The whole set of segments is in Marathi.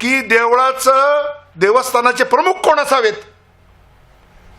की देवळाचं देवस्थानाचे प्रमुख कोण असावेत?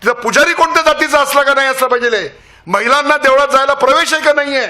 तिथं पुजारी कोणत्या जातीचा असला का नाही असला पाहिजे? महिलांना देवळात जायला प्रवेश आहे का नाहीये?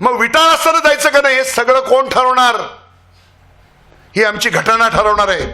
मग विटाळ असताना जायचं का नाही? हे सगळं कोण ठरवणार? ही आमची घटना ठरवणार आहे.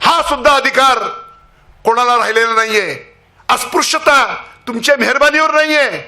हा सुद्धा अधिकार कोणाला राहिलेला नाहीये. अस्पृश्यता तुमच्या मेहरबानीवर नाहीये.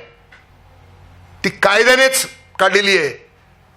ती कायद्यानेच काढलेली आहे.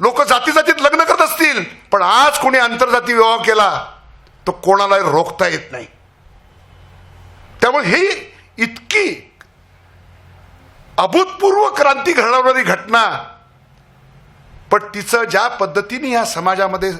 लोक जाती जातीत लग्न करत असतील पण आज कोणी आंतरजाती विवाह केला तो कोणाला रोखता येत नाही. त्यामुळे ही इतकी अभूतपूर्व क्रांती घडवणारी घटना पण तिचं ज्या पद्धतीने या समाजामध्ये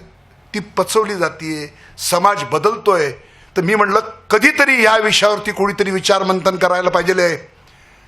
ती पचवली जातीये समाज बदलतोय तर मी म्हणलं कधीतरी या विषयावरती कोणीतरी विचार मंथन करायला पाहिजे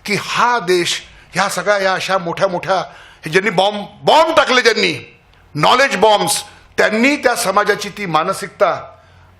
की हा देश ह्या सगळ्या या अशा मोठ्या मोठ्या हे ज्यांनी बॉम्ब बॉम्ब टाकले ज्यांनी नॉलेज बॉम्ब्स त्यांनी त्या समाजाची ती मानसिकता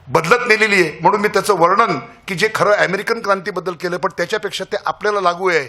बदलत नेलेली आहे. म्हणून मी त्याचं वर्णन की जे खरं अमेरिकन क्रांतीबद्दल केलं पण त्याच्यापेक्षा ते आपल्याला लागू आहे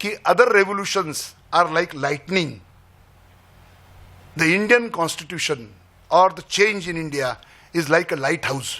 की other revolutions are like lightning the Indian constitution or the change in India is like a lighthouse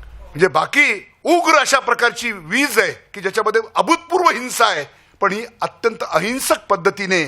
म्हणजे बाकी उग्र अशा प्रकारची वीज आहे की ज्याच्यामध्ये अभूतपूर्व हिंसा आहे पण ही अत्यंत अहिंसक पद्धतीने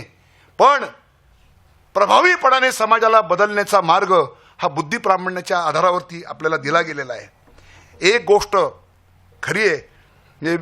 पण प्रभावीपणाने समाजाला बदलण्याचा मार्ग हा बुद्धिप्रामाण्याच्या आधारावरती आपल्याला दिला गेलेला आहे. एक गोष्ट खरी आहे. म्हणजे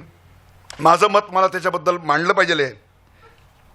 माझं मत मला त्याच्याबद्दल मांडलं पाहिजे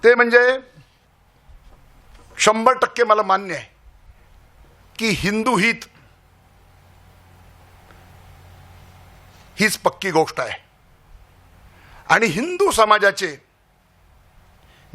ते म्हणजे शंभर टक्के मला मान्य आहे की हिंदू हित हीच पक्की गोष्ट आहे. आणि हिंदू समाजाचे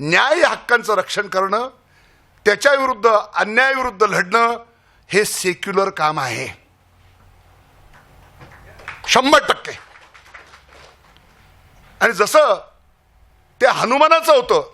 न्याय हक्कांचं रक्षण करणं त्याच्या विरुद्ध अन्यायाविरुद्ध लढणं हे सेक्युलर काम आहे. शंभर टक्के. आणि जसं ते हनुमानाचं होतं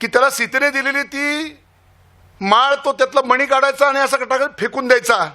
की त्याला सीतेने दिलेली ती माळ तो त्यातला मणी काढायचा आणि असं टाकत फेकून द्यायचा.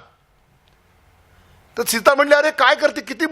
तर सीता म्हणली अरे काय करते? किती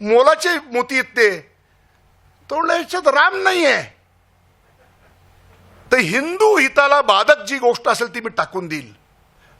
मोलाचे मोती येत ते. तो म्हणला याच्यात राम नाही आहे तर हिंदू हिताला बाधक जी गोष्ट असेल ती मी टाकून देईल.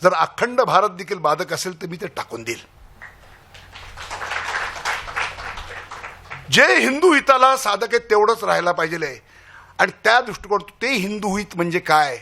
जर अखंड भारत देखील बाधक असेल तर मी ते टाकून देईल. जे हिंदू हिताला साधक आहे तेवढंच राहायला पाहिजे आणि त्या दृष्टिकोन ते हिंदू हित म्हणजे काय?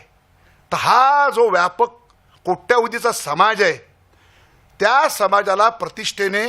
तर हा जो व्यापक कोट्यावधीचा समाज आहे त्या समाजाला प्रतिष्ठेने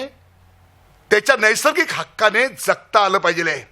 त्याच्या नैसर्गिक हक्काने जगता आलं पाहिजे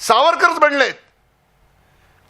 सावरकरच म्हणलेत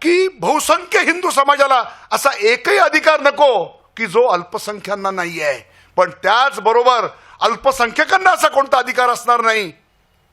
की बहुसंख्य हिंदू समाजाला असा एकही अधिकार नको की जो अल्पसंख्यांना नाही आहे पण त्याचबरोबर अल्पसंख्यकांना असा कोणता अधिकार असणार नाही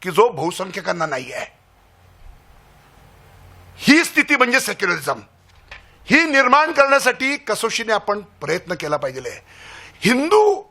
की जो बहुसंख्यकांना नाही आहे ही स्थिती म्हणजे सेक्युलरिझम. ही निर्माण करण्यासाठी कसोशीने आपण प्रयत्न केला पाहिजे. हिंदू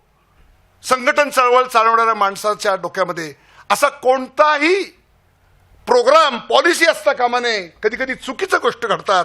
संघटन चळवळ चालवणाऱ्या माणसाच्या डोक्यामध्ये असा कोणताही प्रोग्राम पॉलिसी असता कामा नये कधी कधी चुकीचं गोष्ट घडतात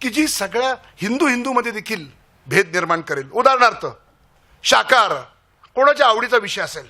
की जी सगळ्या हिंदू हिंदूमध्ये देखील भेद निर्माण करेल. उदाहरणार्थ शाकार कोणाच्या आवडीचा विषय असेल.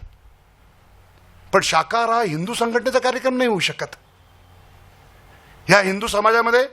पण शाकार हा हिंदू संघटनेचा कार्यक्रम नाही होऊ शकत. ह्या हिंदू समाजामध्ये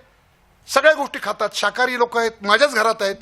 सगळ्या गोष्टी खातात. शाकाहारी लोक आहेत माझ्याच घरात आहेत.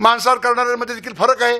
मांसाहार करणाऱ्यांमध्ये देखील फरक आहे.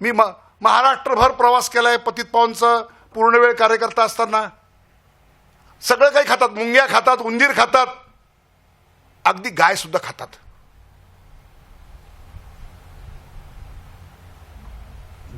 मी म महाराष्ट्रभर प्रवास केला आहे पतित पावनचं पूर्ण वेळ कार्यकर्ता असताना. सगळं काही खातात मुंग्या खातात उंदीर खातात. अगदी गाय सुद्धा खातात.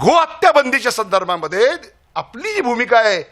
गोहत्या बंदीच्या संदर्भामध्ये आपली जी भूमिका आहे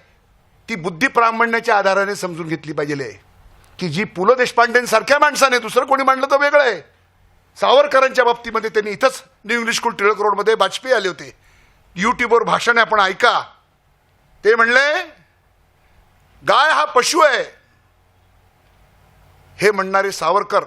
ती बुद्धिप्रामाण्याच्या आधाराने समजून घेतली पाहिजे. की जी पु ल देशपांडेंसारख्या माणसाने दुसरं कोणी मांडलं तर वेगळं आहे. सावरकरांच्या बाबतीमध्ये त्यांनी इथंच न्यू इंग्लिश स्कूल टिळक रोडमध्ये वाजपेयी आले होते. यूट्यूबवर भाषण आपण ऐका. ते म्हणले गाय हा पशु आहे. हे म्हणणारे सावरकर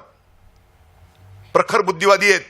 प्रखर बुद्धिवादी आहेत.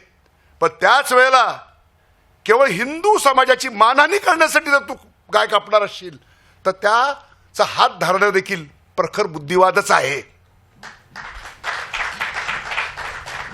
पण त्याच वेळेला केवळ हिंदू समाजाची मानहानी करण्यासाठी जर तू गाय कापणार असशील तर त्याचा हात धारणं देखील प्रखर बुद्धिवादच आहे.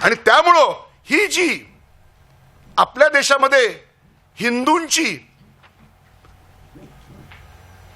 आणि त्यामुळं ही जी आपल्या देशामध्ये हिंदूंची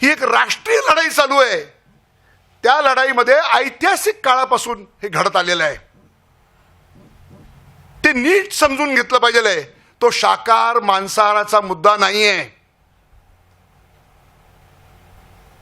ही एक राष्ट्रीय लढाई चालू आहे. त्या लढाईमध्ये ऐतिहासिक काळापासून हे घडत आलेलं आहे. ते नीट समजून घेतलं पाहिजे तो शाकार मांसाहाराचा मुद्दा नाहीये.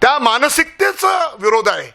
त्या मानसिकतेचा विरोध आहे.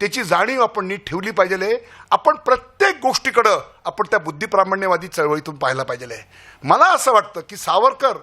त्याची जाणीव आपण नीट ठेवली पाहिजे आपण प्रत्येक गोष्टीकडं आपण त्या बुद्धिप्रामाण्यवादी चळवळीतून पाहायला पाहिजे मला असं वाटतं की सावरकर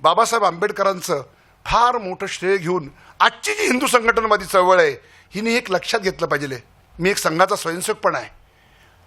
बाबासाहेब आंबेडकरांचं फार मोठं श्रेय घेऊन आजची जी हिंदू संघटनवादी चळवळ आहे हिने एक लक्षात घेतलं पाहिजे. मी एक संघाचा स्वयंसेवक पण आहे.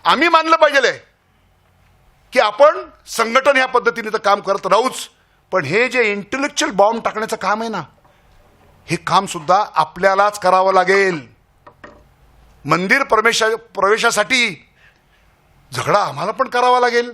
आम्ही मानलं पाहिजे की आपण संघटन ह्या पद्धतीने तर काम करत राहूच पण हे जे इंटेलेक्च्युअल बॉम्ब टाकण्याचं काम आहे ना हे काम सुद्धा आपल्यालाच करावं लागेल. मंदिर प्रवेशा प्रवेशासाठी झगडा आम्हाला पण करावा लागेल.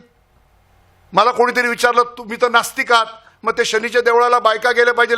मला कोणीतरी विचारलं तुम्ही तर नास्तिक आहात. मग ते शनीच्या देवळाला बायका गेल्या पाहिजे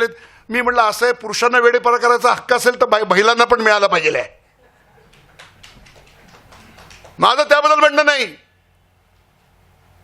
मी म्हटलं असं आहे पुरुषांना वेडेपणा करायचा हक्क असेल तर बाय महिलांना पण मिळाला पाहिजे माझं त्याबद्दल म्हणणं नाही.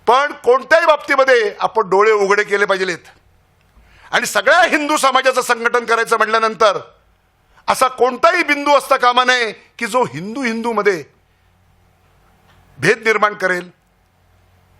पण कोणत्याही बाबतीमध्ये आपण डोळे उघडे केले पाहिजेत आणि सगळ्या हिंदू समाजाचं संघटन करायचं म्हटल्यानंतर असा कोणताही बिंदू असता कामा नये की जो हिंदू हिंदूमध्ये भेद निर्माण करेल.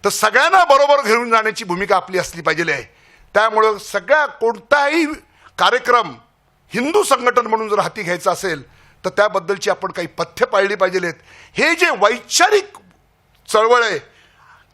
तर सगळ्यांना बरोबर घेऊन जाण्याची भूमिका आपली असली पाहिजे आहे. त्यामुळं सगळ्या कोणताही कार्यक्रम हिंदू संघटन म्हणून जर हाती घ्यायचा असेल तर त्याबद्दलची आपण काही पथ्य पाळली पाहिजेत हे जे वैचारिक चळवळ आहे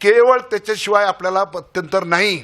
केवळ त्याच्याशिवाय आपल्याला अत्यंतर नाही.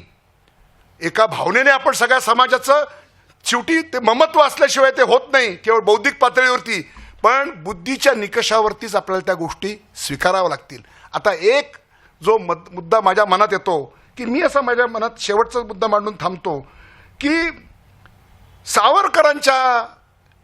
एका भावनेने आपण सगळ्या समाजाचं शेवटी ते ममत्व असल्याशिवाय ते होत नाही केवळ बौद्धिक पातळीवरती. पण बुद्धीच्या निकषावरतीच आपल्याला त्या गोष्टी स्वीकाराव्या लागतील. आता एक जो मद मुद्दा माझ्या मनात येतो की मी असा माझ्या मनात शेवटचा मुद्दा मांडून थांबतो की सावरकरांच्या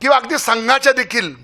किंवा अगदी संघाच्या देखील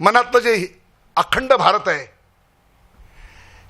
मनातलं जे अखंड भारत आहे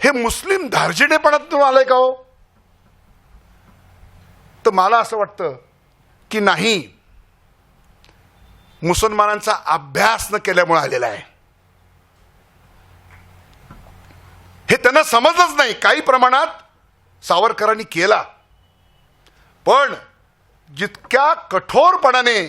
हे मुस्लिम धार्जिणेपणातून आलंय का हो? तर मला असं वाटतं की नाही मुसलमानांचा अभ्यास न केल्यामुळे आलेला आहे. हे त्यांना समजलंच नाही. काही प्रमाणात सावरकरांनी केला. पण जितक्या कठोरपणाने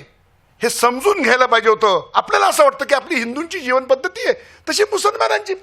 हे समजून घ्यायला पाहिजे होतं आपल्याला असं वाटतं की आपली हिंदूंची जीवनपद्धती आहे तशी मुसलमानांची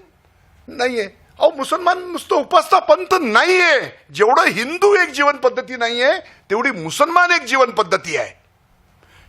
नाहीये. अहो मुसलमान नुसतं उपासता पंथ नाहीये. जेवढं हिंदू एक जीवनपद्धती नाही नाहीये तेवढी मुसलमान एक जीवनपद्धती आहे.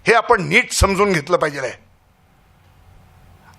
हे आपण नीट समजून घेतलं पाहिजे. आहे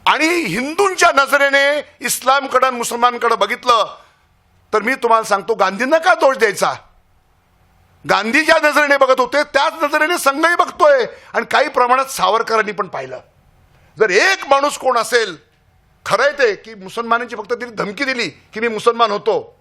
आणि हिंदूंच्या नजरेने इस्लामकडं मुसलमानकडं बघितलं तर मी तुम्हाला सांगतो गांधींना का दोष द्यायचा? गांधी ज्या नजरेने बघत होते त्याच नजरेने संघही बघतोय. आणि काही प्रमाणात सावरकरांनी पण पाहिलं. जर एक माणूस कोण असेल खरं आहे ते की मुसलमानांची फक्त तिने धमकी दिली की मी मुसलमान होतो.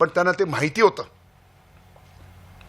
पण त्यांना ते माहिती होतं.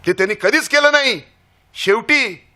ते त्यांनी कधीच केलं नाही. शेवटी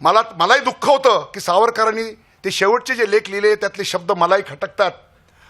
मला मलाही दुःख होतं की सावरकरांनी ते शेवटचे जे लेख लिहिले त्यातले शब्द मलाही खटकतात.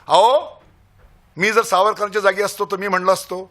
अहो मी जर सावरकरांच्या जागी असतो तर मी म्हणलो असतो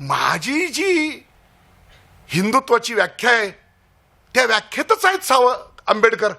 माझी जी हिंदुत्वाची व्याख्या आहे त्या व्याख्येतच आहेत साव आंबेडकर.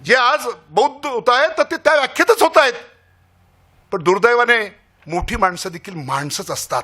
जे आज बौद्ध होत आहेत तर ते त्या व्याख्येतच होत आहेत. पण दुर्दैवाने मोठी माणसं देखील माणसंच असतात.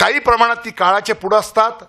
काही प्रमाणात ती काळाच्या पुढं असतात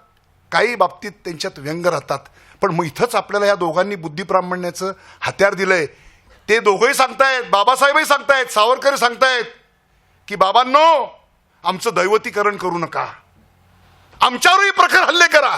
काही बाबतीत त्यांच्यात व्यंग राहतात. पण मग इथंच आपल्याला या दोघांनी बुद्धिप्रामाण्याचं हत्यार दिलंय ते दोघंही सांगतायत बाबासाहेबही सांगतायत सावरकरही सांगतायत की बाबांनो आमचं दैवतीकरण करू नका. आमच्यावरही प्रखर हल्ले करा.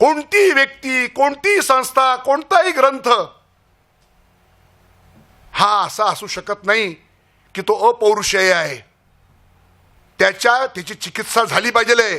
कोणतीही व्यक्ती कोणतीही संस्था कोणताही ग्रंथ हा असा असू शकत नाही की तो अपौरुषेय आहे. त्याच्या त्याची चिकित्सा झाली पाहिजे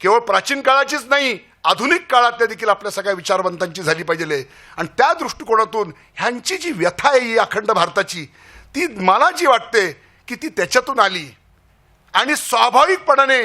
केवळ प्राचीन काळाचीच नाही आधुनिक काळातल्या देखील आपल्या सगळ्या विचारवंतांची झाली पाहिजे आणि त्या दृष्टिकोनातून ह्यांची जी व्यथा आहे ही अखंड भारताची ती मला जी वाटते की ती त्याच्यातून आली. आणि स्वाभाविकपणाने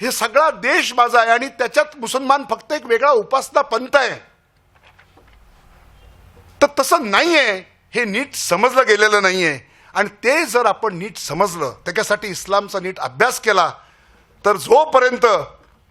हे सगळा देश माझा आहे आणि त्याच्यात मुसलमान फक्त एक वेगळा उपासना पंथ आहे. तर तसं नाही आहे हे नीट समजलं गेलेलं नाही आहे आणि ते जर आपण नीट समजलं त्याच्यासाठी इस्लामचा नीट अभ्यास केला तर जोपर्यंत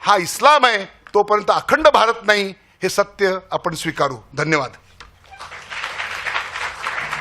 हा इस्लाम आहे तोपर्यंत अखंड भारत नाही हे सत्य आपण स्वीकारू. धन्यवाद.